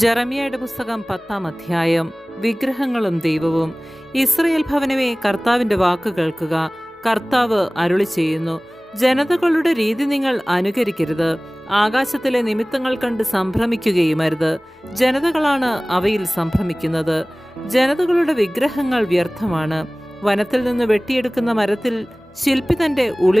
ജെറമിയയുടെ പുസ്തകം പത്താം അധ്യായം. വിഗ്രഹങ്ങളും ദൈവവും. ഇസ്രയേൽ ഭവനമേ കർത്താവിന്റെ വാക്ക് കേൾക്കുക. കർത്താവ് അരുളി ചെയ്യുന്നു. ജനതകളുടെ രീതി നിങ്ങൾ അനുകരിക്കരുത്. ആകാശത്തിലെ നിമിത്തങ്ങൾ കണ്ട് സംഭ്രമിക്കുകയുമരുത്. ജനതകളാണ് അവയിൽ സംഭ്രമിക്കുന്നത്. ജനതകളുടെ വിഗ്രഹങ്ങൾ വ്യർത്ഥമാണ്. വനത്തിൽ നിന്ന് വെട്ടിയെടുക്കുന്ന മരത്തിൽ ശില്പി തന്റെ ഉളി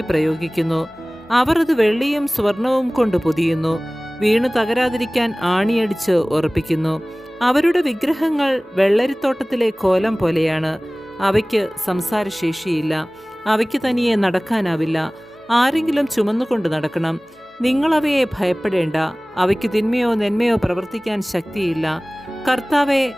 പ്രയോഗിക്കുന്നു. അവർ അത് വെള്ളിയും സ്വർണവും കൊണ്ട് പൊതിയുന്നു. വീണു തകരാതിരിക്കാൻ ആണിയടിച്ച് ഉറപ്പിക്കുന്നു. അവരുടെ വിഗ്രഹങ്ങൾ വെള്ളരിത്തോട്ടത്തിലെ കോലം പോലെയാണ്. അവയ്ക്ക് സംസാരശേഷിയില്ല. അവയ്ക്ക് തനിയെ നടക്കാനാവില്ല. ആരെങ്കിലും ചുമന്നുകൊണ്ട് നടക്കണം. നിങ്ങളവയെ ഭയപ്പെടേണ്ട. അവയ്ക്ക് തിന്മയോ നന്മയോ പ്രവർത്തിക്കാൻ ശക്തിയില്ല. കർത്താവെ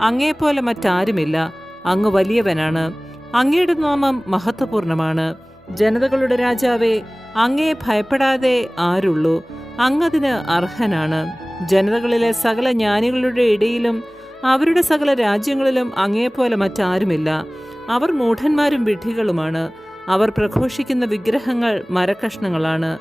അങ്ങേപ്പോലെ മറ്റാരുമില്ല. അങ്ങ് വലിയവനാണ്. അങ്ങയുടെ നാമം മഹത്വപൂർണമാണ്. ജനതകളുടെ രാജാവേ അങ്ങയെ ഭയപ്പെടാതെ ആരുള്ളൂ. അങ്ങതിന് അർഹനാണ്. ജനതകളിലെ സകല ജ്ഞാനികളുടെ ഇടയിലും അവരുടെ സകല രാജ്യങ്ങളിലും അങ്ങേപ്പോലെ മറ്റാരുമില്ല. അവർ മൂഢന്മാരും വിഡ്ഢികളുമാണ്. അവർ പ്രഘോഷിക്കുന്ന വിഗ്രഹങ്ങൾ മരക്കഷ്ണങ്ങളാണ്.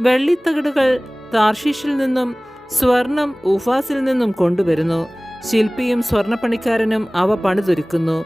വെള്ളിത്തകിടുകൾ താർഷീഷിൽ നിന്നും സ്വർണം ഉഫാസിൽ നിന്നും കൊണ്ടുവരുന്നു. ശില്പിയും സ്വർണപ്പണിക്കാരനും അവ പണിതൊരുക്കുന്നു.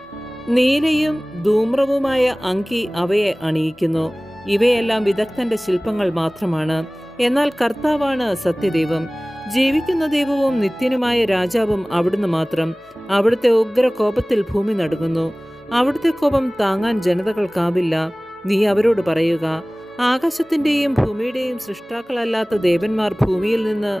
നീലയും ധൂമ്രവുമായ അങ്കി അവയെ അണിയിക്കുന്നു. ഇവയെല്ലാം വിദഗ്ധന്റെ ശില്പങ്ങൾ മാത്രമാണ്. എന്നാൽ കർത്താവാണ് സത്യദൈവം. ജീവിക്കുന്ന ദൈവവും നിത്യനുമായ രാജാവും അവിടുന്ന് മാത്രം. അവിടുത്തെ ഉഗ്ര കോപത്തിൽ ഭൂമി നടുങ്ങുന്നു. അവിടുത്തെ കോപം താങ്ങാൻ ജനതകൾക്കാവില്ല നീ അവരോട് പറയുക ആകാശത്തിന്റെയും ഭൂമിയുടെയും സൃഷ്ടാക്കളല്ലാത്ത ദേവന്മാർ ഭൂമിയിൽ നിന്ന്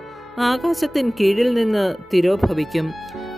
ആകാശത്തിൻ കീഴിൽ നിന്ന് തിരോഭവിക്കും.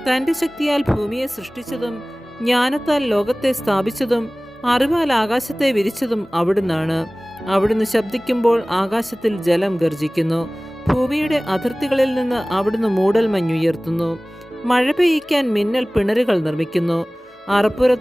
തന്റെ ശക്തിയാൽ ഭൂമിയെ സൃഷ്ടിച്ചതും ജ്ഞാനത്താൽ ലോകത്തെ സ്ഥാപിച്ചതും അറിവാൽ ആകാശത്തെ വിരിച്ചതും അവിടുന്നാണ്. അവിടുന്ന് ശബ്ദിക്കുമ്പോൾ ആകാശത്തിൽ ജലം ഗർജിക്കുന്നു. ഭൂമിയുടെ അതിർത്തികളിൽ നിന്ന് അവിടുന്ന് മൂടൽ മഞ്ഞുയർത്തുന്നു മഴ പെയ്യിക്കാൻ മിന്നൽ പിണറുകൾ നിർമ്മിക്കുന്നു. അറപ്പുര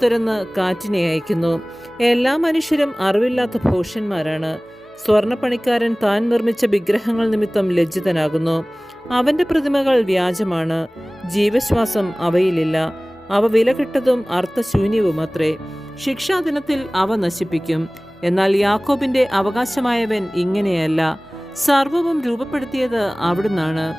കാറ്റിനെ അയക്കുന്നു. എല്ലാ മനുഷ്യരും അറിവില്ലാത്ത ഭോഷന്മാരാണ്. സ്വർണപ്പണിക്കാരൻ താൻ നിർമ്മിച്ച വിഗ്രഹങ്ങൾ നിമിത്തം ലജ്ജിതനാകുന്നു. അവന്റെ പ്രതിമകൾ വ്യാജമാണ്. ജീവശ്വാസം അവയിലില്ല. അവ വില കിട്ടതും അർത്ഥശൂന്യവുമത്രേ. ശിക്ഷാദിനത്തിൽ അവ നശിപ്പിക്കും. എന്നാൽ യാക്കോബിന്റെ അവകാശമായവൻ ഇങ്ങനെയല്ല. സർവവും രൂപപ്പെടുത്തിയത് അവിടുന്നാണ്.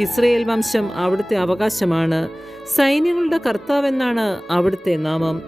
ഇസ്രയേൽ വംശം അവിടുത്തെ അവകാശമാണ്. സൈന്യങ്ങളുടെ കർത്താവെന്നാണ് അവിടുത്തെ നാമം.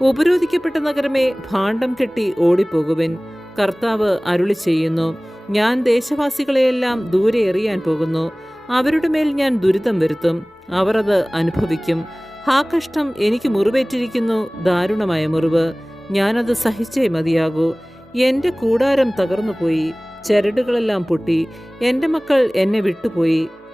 ഉപരോധിക്കപ്പെട്ട നഗരമേ ഭാണ്ഡം കെട്ടി ഓടിപ്പോകുവിൻ. കർത്താവ് അരുളി ചെയ്യുന്നു ഞാൻ ദേശവാസികളെയെല്ലാം ദൂരെ എറിയാൻ പോകുന്നു. അവരുടെ മേൽ ഞാൻ ദുരിതം വരുത്തും. അവർ അത് അനുഭവിക്കും. ഹാ കഷ്ടം എനിക്ക് മുറിവേറ്റിരിക്കുന്നു. ദാരുണമായ മുറിവ്. ഞാനത് സഹിച്ചേ മതിയാകൂ. എന്റെ കൂടാരം തകർന്നുപോയി. ചരടുകളെല്ലാം പൊട്ടി. എന്റെ മക്കൾ എന്നെ വിട്ടുപോയി.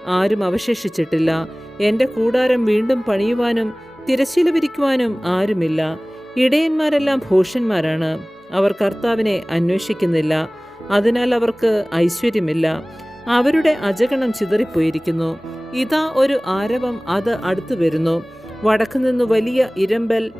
ആരും അവശേഷിച്ചിട്ടില്ല. എന്റെ കൂടാരം വീണ്ടും പണിയുവാനും തിരശ്ശീല വിരിക്കുവാനും ആരുമില്ല. ഇടയന്മാരെല്ലാം ഭൂഷന്മാരാണ്. അവർ കർത്താവിനെ അന്വേഷിക്കുന്നില്ല. അതിനാൽ അവർക്ക് ഐശ്വര്യമില്ല. അവരുടെ അജഗണം ചിതറിപ്പോയിരിക്കുന്നു. ഇതാ ഒരു ആരവം. അത് അടുത്തു വരുന്നു വടക്കുനിന്ന് വലിയ ഇരമ്പൽ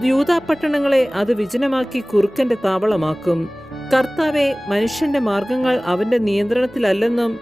ദ്യൂതാപട്ടണങ്ങളെ അത് വിജനമാക്കി കുറുക്കന്റെ താവളമാക്കും. കർത്താവെ മനുഷ്യന്റെ മാർഗങ്ങൾ അവന്റെ നിയന്ത്രണത്തിലല്ലെന്നും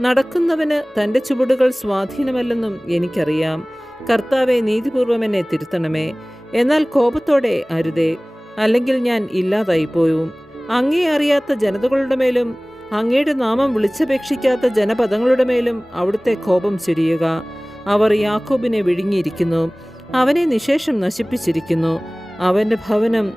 നടക്കുന്നവന് തന്റെ ചുവടുകൾ സ്വാധീനമല്ലെന്നും എനിക്കറിയാം. കർത്താവെ നീതിപൂർവം എന്നെ തിരുത്തണമേ. എന്നാൽ കോപത്തോടെ അരുതേ. അല്ലെങ്കിൽ ഞാൻ ഇല്ലാതായി പോയും അങ്ങേ അറിയാത്ത ജനതകളുടെ മേലും അങ്ങയുടെ നാമം വിളിച്ചപേക്ഷിക്കാത്ത ജനപദങ്ങളുടെ മേലും അവിടുത്തെ കോപം ചൊരിയുക. അവർ യാക്കോബിനെ വിഴുങ്ങിയിരിക്കുന്നു. അവനെ നിശേഷം നശിപ്പിച്ചിരിക്കുന്നു. അവന്റെ ഭവനം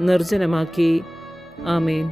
നിർജനമാക്കി. ആമേൻ.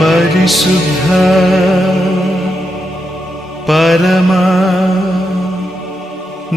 പരിശുദ്ധ പരമാ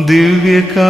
ദിവ്യകാരുണ്യത്തിന്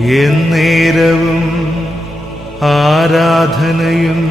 എന്നേരവും ആരാധനയും